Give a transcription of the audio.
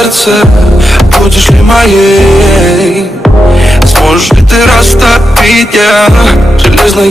сердце Будешь ли моей Сможешь ли ты растопить я Железная